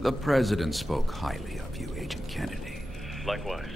The President spoke highly of you, Agent Kennedy. Likewise.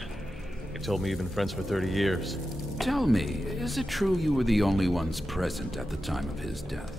He told me you've been friends for 30 years. Tell me, is it true you were the only ones present at the time of his death?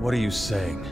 What are you saying?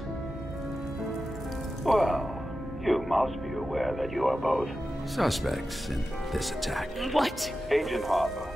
Well, you must be aware that you are both Suspects in this attack. What? Agent Harper,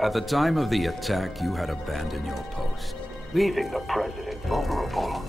At the time of the attack, you had abandoned your post. leaving the President vulnerable.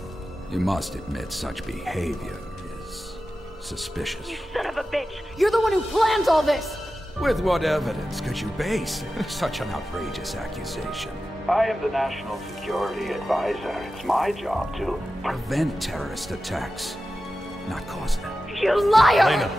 You must admit such behavior is suspicious. You son of a bitch! You're the one who plans all this! With what evidence could you base such an outrageous accusation? I am the National Security Advisor. It's my job to... Prevent terrorist attacks, not cause them. You liar! Lena!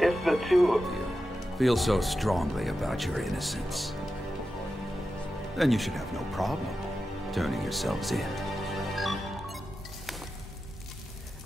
If the two of you... Feel so strongly about your innocence. Then you should have no problem turning yourselves in.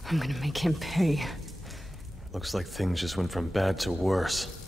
I'm gonna make him pay. Looks like things just went from bad to worse.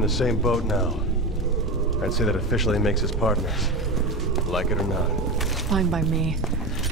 In the same boat now. I'd say that officially makes us partners. Like it or not. Fine by me.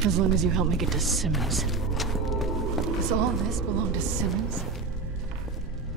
As long as you help me get to Simmons. Does all this belong to Simmons?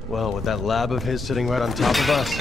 Well, with that lab of his sitting right on top of us,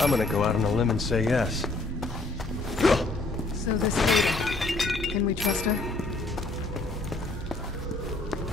I'm gonna go out on a limb and say yes. So this lady, can we trust her?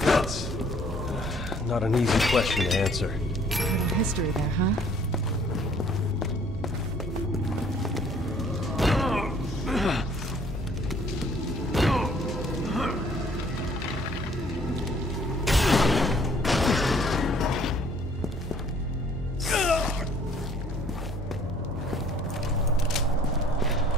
That's uh, not an easy question to answer. A Little history there, huh?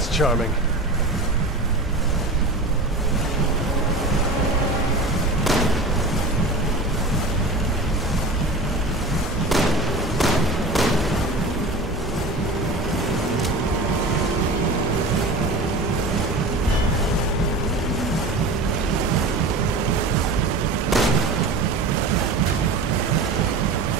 That's charming.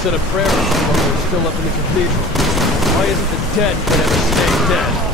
Said a prayer or two while were still up in the cathedral. Why isn't the dead that ever stay dead?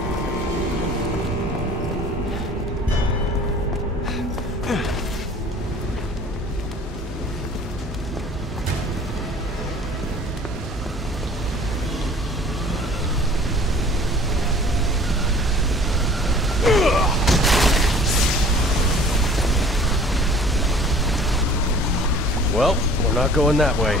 Going that way.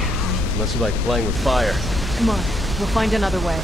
Unless you like playing with fire. Come on, we'll find another way.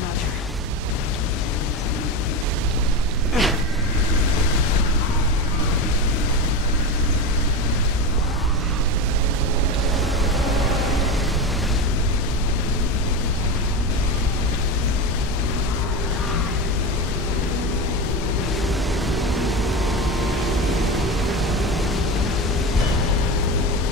Roger.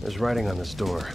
There's writing on this door.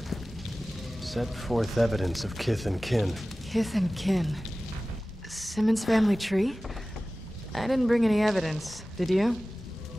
Set forth evidence of kith and kin. Kith and kin. Simmons family tree? I didn't bring any evidence, did you?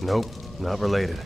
Nope, not related.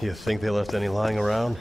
You think they left any lying around?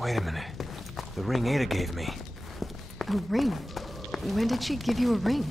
Wait a minute. The ring Ada gave me. A ring? When did she give you a ring?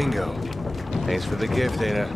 Bingo. Thanks for the gift, Ada.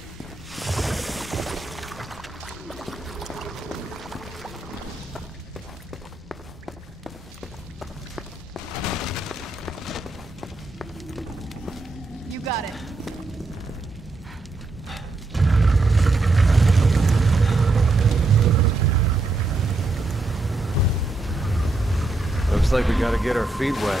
Looks like we gotta get our feet wet.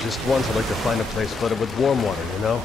Just once I'd like to find a place flooded with warm water, you know?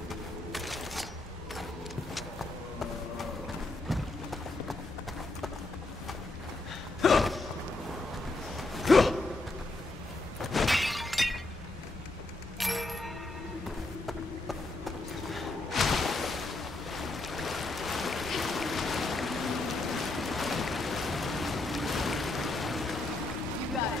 You got it.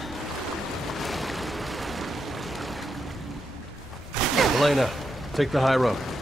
Helena, take the high road.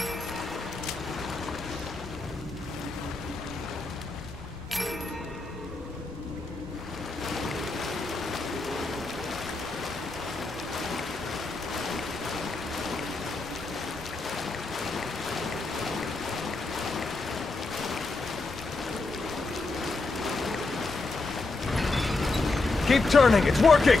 Turning, it's working!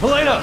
Helena!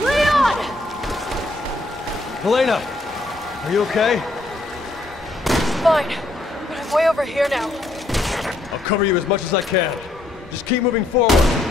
Leon! Helena! Are you okay? Fine, but I'm way over here now. I'll cover you as much as I can. Just keep moving forward.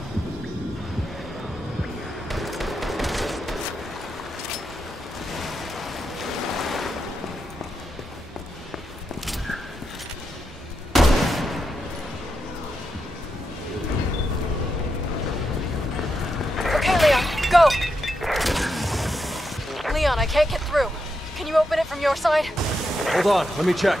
Hold on, let me check.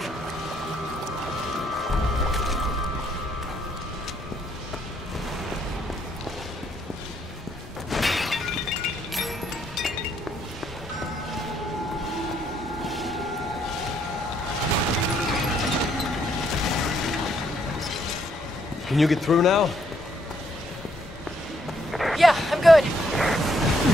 Can you get through now?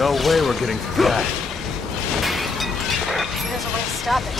No way we're getting through that. There's a way to stop it.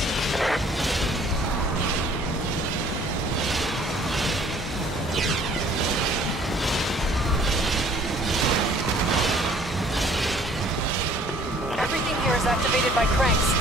Everything here is activated by cranks.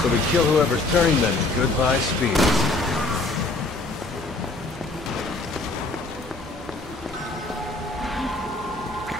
So we kill whoever's turning them goodbye speed.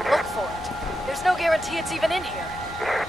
Look for it. There's no guarantee it's even in here.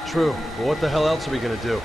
True, but what the hell else are we gonna do?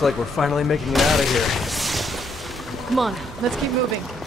Looks like we're finally making it out of here. Come on, let's keep moving.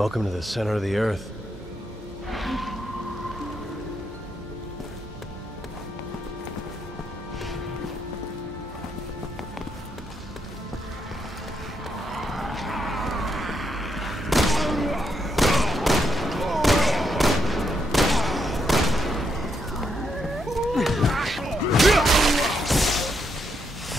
Welcome to the center of the earth.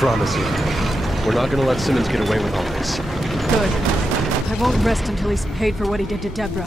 Promise you, we're not gonna let Simmons get away with all this. Good. I won't rest until he's paid for what he did to Deborah.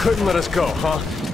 Couldn't let us go, huh?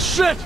Shit!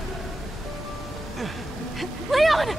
Leon!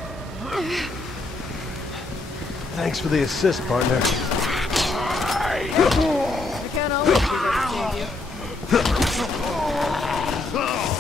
Thanks for the assist, partner. I can't always be there to save you. You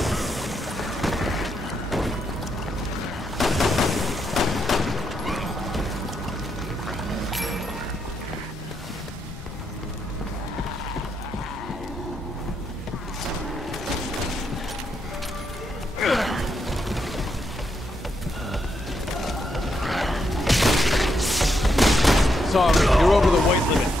You're over the weight limit.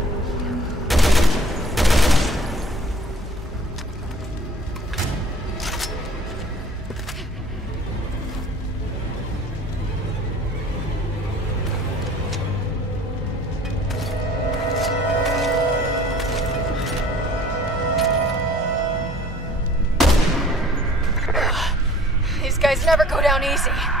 Guys never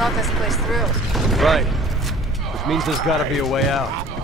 thought this place through. Right. Which means there's gotta be a way out.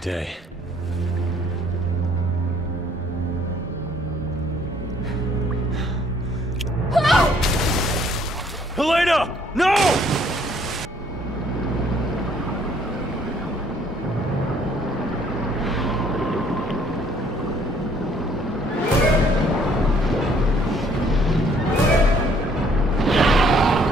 Day.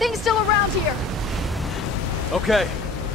Thing's still around here! Okay,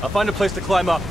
I'll find a place to climb up.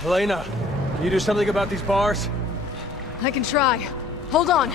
Helena, can you do something about these bars? I can try. Hold on.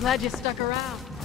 Glad you stuck around.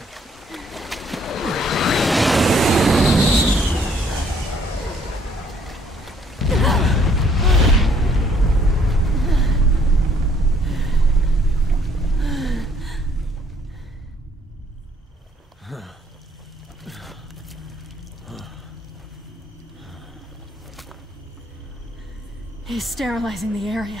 He's sterilizing the area.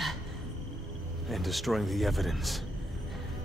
And destroying the evidence.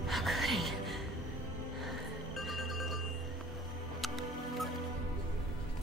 How could he?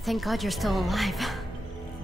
Thank God you're still alive.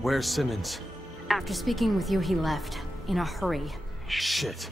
Where's Simmons? After speaking with you, he left. In a hurry. Shit.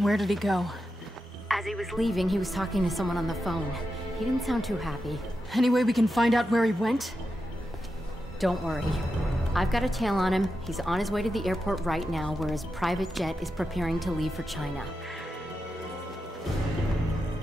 Where did he go? As he was leaving, he was talking to someone on the phone. He didn't sound too happy. Any way we can find out where he went? Don't worry. I've got a tail on him. He's on his way to the airport right now, where his private jet is preparing to leave for China.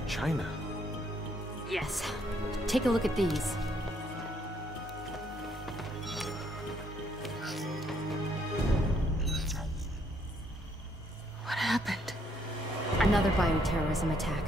China. Yes. Take a look at these. What happened? Another bioterrorism attack.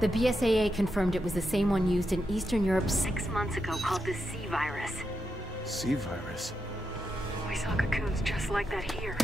The BSAA confirmed it was the same one used in Eastern Europe six months ago called the C virus. C virus. We saw cocoons just like that here.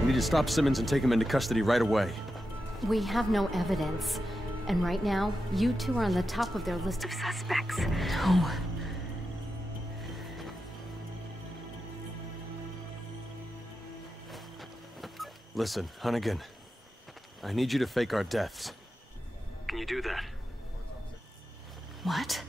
We need to stop Simmons and take him into custody right away. We have no evidence. And right now, you two are on the top of their list of suspects. No. Listen, Hunnigan. I need you to fake our deaths. Can you do that? What?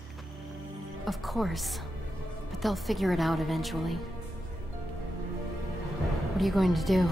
Of course. They'll figure it out eventually. What are you going to do?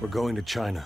We're going to China.